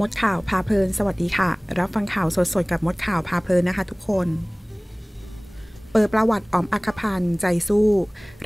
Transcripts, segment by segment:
มดข่าวพาเพลิน สวัสดีค่ะ รับฟังข่าวสดๆ กับมดข่าวพาเพลินนะคะทุกคน เปิดประวัติออมอัคพันธ์ใจสู้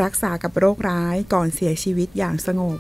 รักษากับโรคร้ายก่อนเสียชีวิตอย่างสงบ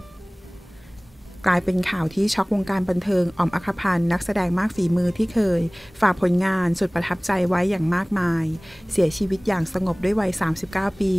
กลายเป็นข่าวที่ช็อกวงการบันเทิงออมอัคพันธ์นักแสดงมากฝีมือที่เคย ฝากผลงานสุดประทับใจไว้อย่างมากมาย เสียชีวิตอย่างสงบด้วยวัย 39 ปี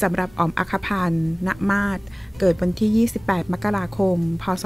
สำหรับออมอัคพันธ์ณมาศเกิดวันที่ 28 มกราคม พศ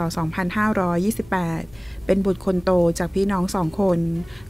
2528 เป็นบุตรคนโตจากพี่น้องสองคน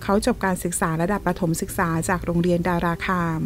เขาจบการศึกษาระดับประถมศึกษาจากโรงเรียนดาราคาม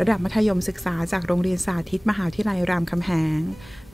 ระดับมัธยมศึกษาจากโรงเรียนสาธิตมหาวิทยาลัยรามคำแหง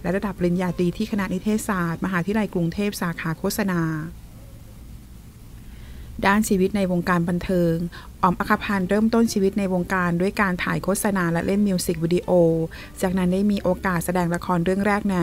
และระดับปริญญาตรีที่คณะนิเทศศาสตร์ มหาวิทยาลัยกรุงเทพสาขาโฆษณา ด้านชีวิตในวงการบันเทิงออมอัคพันธ์เริ่มต้นชีวิตในวงการด้วยการถ่ายโฆษณาและเล่นมิวสิกวิดีโอ จากนั้นได้มีโอกาสแสดงละครเรื่องแรกใน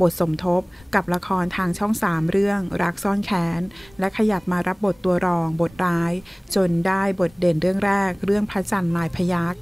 บทสมทบ กับละครทางช่อง 3 เรื่อง รักซ่อนแค้น และขยับมารับบทตัวรอง บทร้าย จนได้บทเด่นเรื่องแรก เรื่องพระจันทร์ลายพยักษ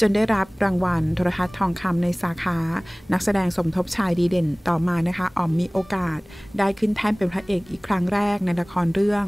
จนได้รับรางวัลโทรทัศน์ทองคำในสาขา นักแสดงสมทบชายดีเด่นต่อมานะคะออมมีโอกาส ได้ขึ้นแท่นเป็นพระเอกอีกครั้งแรกในละครเรื่อง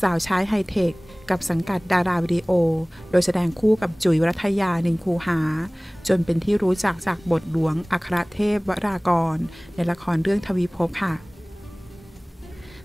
สาวใช้ไฮเทคกับสังกัดดาราวิดีโอ โดยแสดงคู่กับจุ๋ยวรัทยานินคูหา จนเป็นที่รู้จักจากบทหลวงอัครเทพวรากร ในละครเรื่องทวีภพค่ะ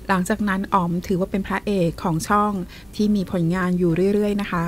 หลังจากนั้นอ๋อมถือว่าเป็นพระเอกของช่องที่มีผลงานอยู่เรื่อย ๆ นะคะ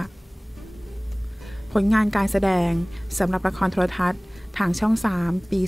ผลงานการแสดงสำหรับละครโทรทัศน์ ทางช่อง 3 ปี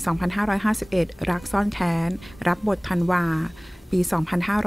2551 รักซ่อนแค้น รับบทธันวา ปี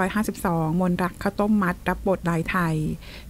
2552 มนรักข้าวต้มมัด รับบทลายไทย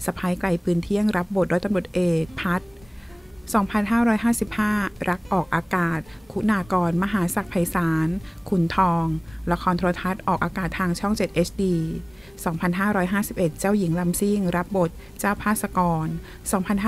สะพายไกลปืนเที่ยงรับบทร้อยตำรวจเอกพัฒ 2555 รักออกอากาศ คุณากร มหาศักดิ์ไพศาล ขุนทอง ละครโทรทัศน์ออกอากาศทางช่อง 7 HD 2551 เจ้าหญิงลำซิ่ง รับบท เจ้าภาสกร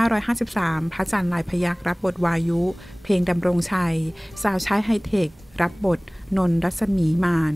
2553 พระจันทร์ลายพยักรับบทวายุ เพลงดำรงชัย สาวใช้ไฮเทค รับบท นนรัศมีมาน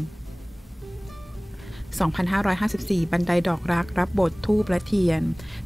2554 บันไดดอกรัก รับบททูบและเทียน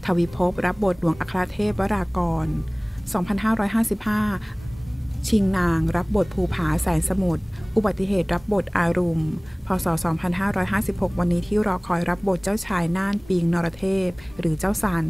ทวิภพรับบทหลวงอัครเทพวรากร 2555 ชิงนางรับบทภูผาแสนสมุทร อุบัติเหตุรับบทอารุม พศ 2556 วันนี้ที่รอคอยรับบทเจ้าชายน่านปิงนรเทพ หรือเจ้าสัน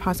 พศ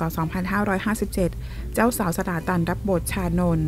2557 เจ้าสาวสตาตันรับบทชานน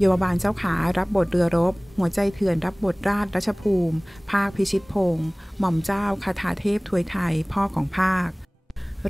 โยบาลเจ้าขารับบทเรือรบ หัวใจเถื่อนรับบทราชรัชภูมิ ภาคพิชิตพงศ์หม่อมเจ้าคาถาเทพถวยไทย พ่อของภาค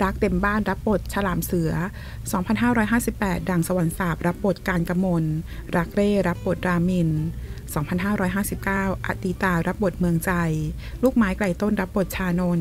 รักเต็มบ้านรับบทฉลามเสือ 2558 ดังสวรรค์สาบรับบทการกมล รักเร่รับบทรามิน 2559 อติตารับบทเมืองใจ ลูกไม้ไกลต้นรับบทชานน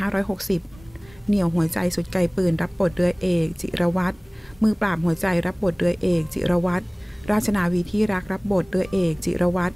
2560 เหนี่ยวหัวใจสุดไกลปืนรับบทเรือเอก จิรวัตรมือปราบหัวใจรับบทเรือเอก จิรวัตรราชนาวีที่รักรับบทเรือเอก จิรวัตร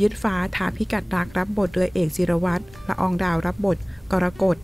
ยึดฟ้าถาพิกัดรักรับบทเรือเอกจิรวัตรละอองดาวรับบท กรกฎ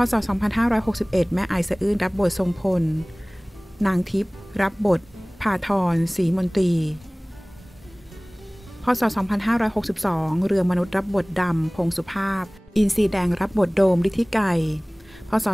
พศ 2561 แม่ไอสะอื้นรับบททรงพล นางทิพย์รับบทพาทรศรีมนตรี พศ 2562 เรือมนุษย์รับบทดำ พงสุภาพ อินทรีแดงรับบทโดมฤทธิไก่พศ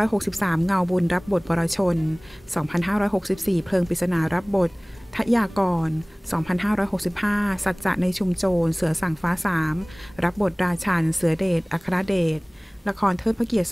2563 เงาบุญรับบทวรชน 2564 เพลิงปริศนารับบททยากร 2565 สัจจะในชุมโจร เสือสั่งฟ้าสาม รับบทราชัน เสือเดช อัครเดช ละครเทิดพระเกียรติ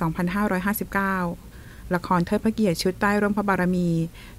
2559 ละครเทิดพระเกียรติชุดใต้ร่มพระบารมี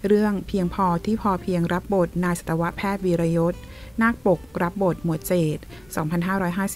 เรื่องเพียงพอที่พอเพียงรับบทนายสัตวแพทย์วีรยศ นาคปกรับบทหมวดเจด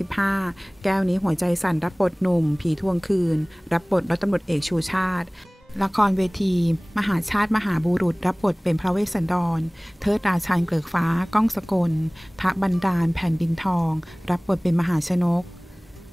2555 แก้วนี้หัวใจสั่นรับบทหนุ่ม ผีทวงคืน รับบทร้อยตำรวจเอกชูชาติละครเวที มหาชาติมหาบุรุษ รับบทเป็นพระเวสสันดร เทิดราชานเกลือกฟ้า ก้องสกล ทะบันดาล แผ่นดินทอง รับบทเป็นมหาชนก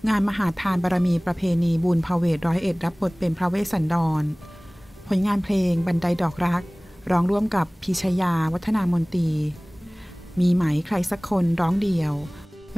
งานมหาทานบารมีประเพณีบุญพาเวทร้อยเอ็ดรับบทเป็นพระเวสสันดร ผลงานเพลงบันไดดอกรัก ร้องร่วมกับพิชยาวัฒนามนตรี มีไหมใครสักคนร้องเดียว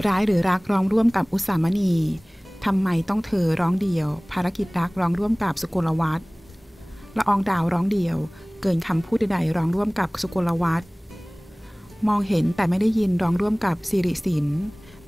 ร้ายหรือรักร้องร่วมกับอุสามณีทำไมต้องเธอร้องเดียว ภารกิจรักร้องร่วมกับสุกลวัฒน์ละอองดาวร้องเดียว เกินคำพูดใดๆร้องร่วมกับสุกลวัฒน์มองเห็นแต่ไม่ได้ยินร้องร่วมกับสิริสิน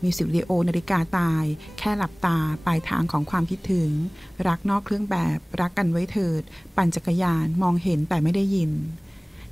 มิวสิกวิดีโอนาฬิกาตาย แค่หลับตาปลายทางของความคิดถึง รักนอกเครื่องแบบ รักกันไว้เถิด ปั่นจักรยานมองเห็นแต่ไม่ได้ยิน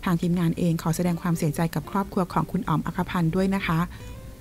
ทางทีมงานเองขอแสดงความเสียใจกับครอบครัวของคุณอ๋อมอัคพันธ์ด้วยนะคะ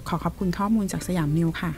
ขอขอบคุณข้อมูลจากสยามนิวค่ะ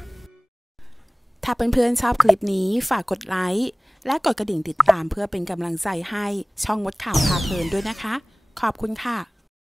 ถ้าเพื่อนๆชอบคลิปนี้ฝากกดไลค์และกดกระดิ่งติดตามเพื่อเป็นกำลังใจให้ช่องมดข่าวพาเพลินด้วยนะคะ ขอบคุณค่ะ